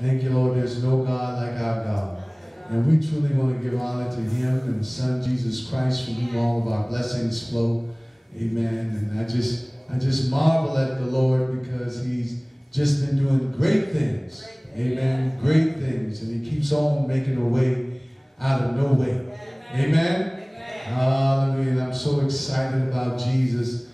Thank you, Lord. There's no God like our God. And we truly want to give honor to him and his son, Jesus Christ, from whom all of our blessings flow. Amen. And I just, I just marvel at the Lord because he's just been doing great things. Amen. Great things. And he keeps on making a way out of no way. Amen. Hallelujah. I'm so excited about Jesus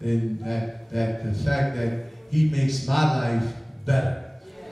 and that, that the fact that he makes my life better.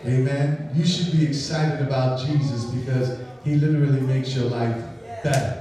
Amen. You should be excited about Jesus because he literally makes your life better.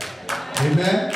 Amen.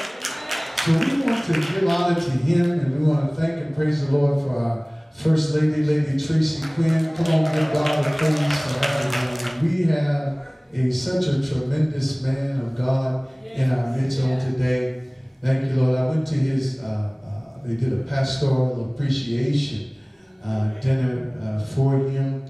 So we want to give honor to him and we want to thank and praise the Lord for our First Lady, Lady Tracy Quinn. Come on, give God a praise for her. We have a, such a tremendous man of God in our midst on today. Thank you, Lord. I went to his, uh, uh, they did a pastoral appreciation uh, dinner uh, for him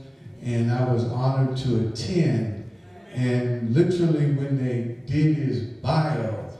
and I to attend. And literally, when they did his bio,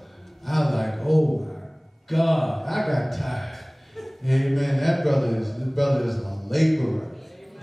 I was like, oh my God, I got tired. Amen. That brother is, this brother is a laborer.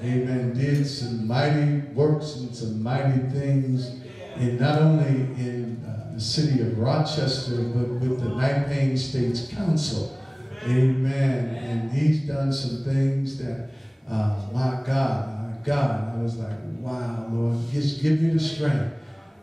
Amen. Did some mighty works and some mighty things, and not only in uh, the city of Rochester, but with the Nipane States Council. Amen. And he's done some things that, uh, my God, God. I was like, wow, Lord, just give me the strength.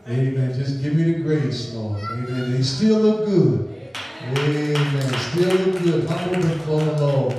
Amen. Just give me the grace, Lord. Amen. They still look good. Amen. Still look good. Humble before the Lord.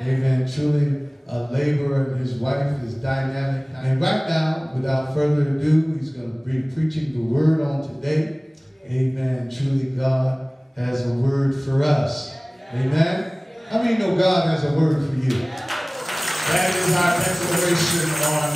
Amen. Truly a laborer and his wife is dynamic. And right now, without further ado, he's going to be preaching the word on today. Amen. Truly, God has a word for us. Amen. How many know God has a word for you? That is our declaration on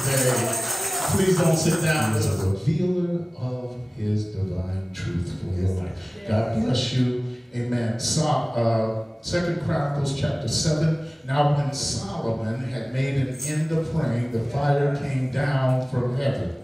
today. Please don't sit down. As a revealer of his divine truth for your life. God bless you. Amen. So, uh, Second Chronicles chapter 7. Now when Solomon had made an end of praying, the fire came down from heaven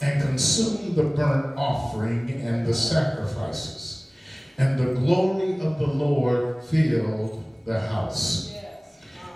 and consumed the burnt offering and the sacrifices. And the glory of the Lord filled the house.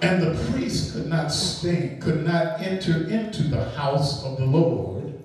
And the priest could not stay, could not enter into the house of the Lord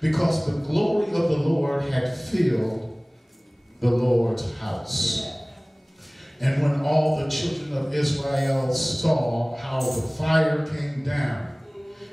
because the glory of the Lord had filled the Lord's house. And when all the children of Israel saw how the fire came down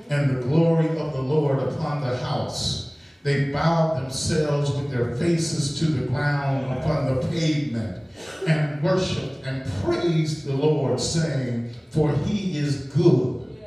and the glory of the Lord upon the house, they bowed themselves with their faces to the ground upon the pavement and worshiped and praised the Lord, saying, For he is good,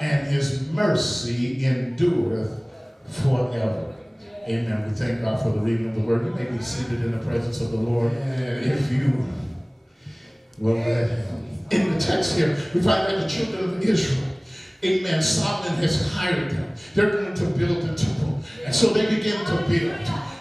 and his mercy endureth forever. Amen. We thank God for the reading of the word. You may be seated in the presence of the Lord And if you will let him. In the text here, we find that the children of Israel Amen. Solomon has hired them. They're going to build the temple. And so they begin to build.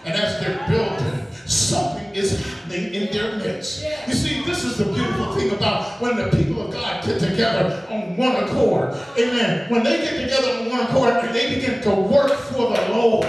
And as they're building, something is happening in their midst. You see, this is the beautiful thing about when the people of God get together on one accord. Amen. When they get together on one accord and they begin to work for the Lord.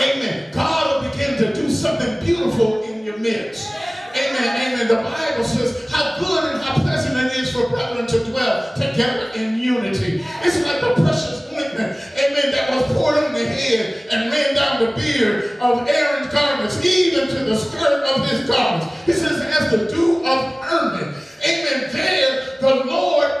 Amen. God will begin to do something beautiful in your midst. Amen. Amen. The Bible says how good and how pleasant it is for brethren to dwell together in unity. It's like the precious ointment, amen, that was poured on the head and ran down the beard of Aaron's garments, even to the skirt of his garments. He says, as the dew of Hermon. Amen. There, the Lord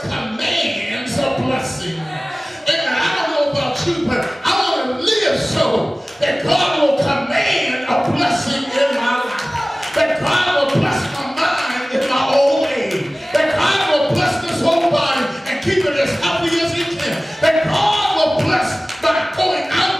commands a blessing. Amen. I don't know about you, but I want to live so that God will command a blessing in my life that God will bless my mind in my old age, that God will bless this whole body and keep it as healthy as He can, that God will bless my going out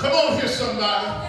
Come on here, somebody.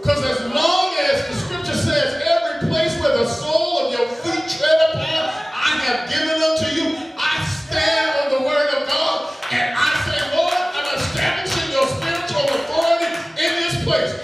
Because as long as the scripture says, every place where the sole of your feet tread upon, I have given unto you, I stand on the word of God, and I say, Lord, I'm establishing your spiritual authority in this place.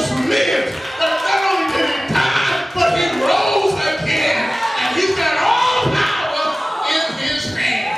Jesus lived. That not only did he die, but he rose again. And he's got all power in his hand.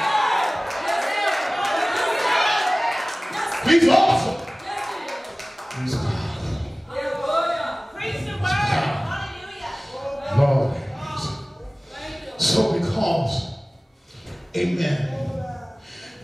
He's awesome. He's powerful. Preach the word. Hallelujah. Lord. So because, amen,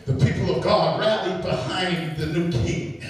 the people of God rallied behind the new king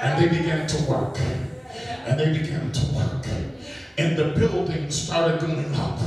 and they began to work. And they began to work. And the building started going up.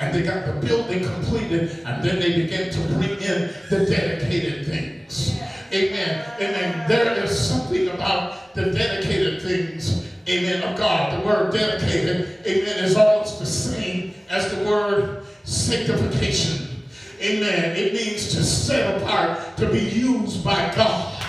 And they got the building completed. And then they began to bring in the dedicated things. Amen. Amen. There is something about the dedicated things, amen, of God. The word dedicated, amen, is almost the same as the word sanctification. Amen. It means to set apart, to be used by God.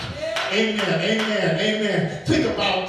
Amen. Amen.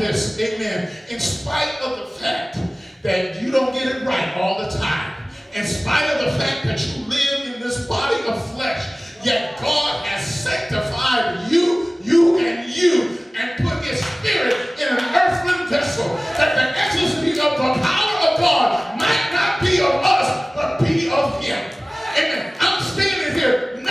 This. Amen. In spite of the fact that you don't get it right all the time, in spite of the fact that you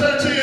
Hallelujah.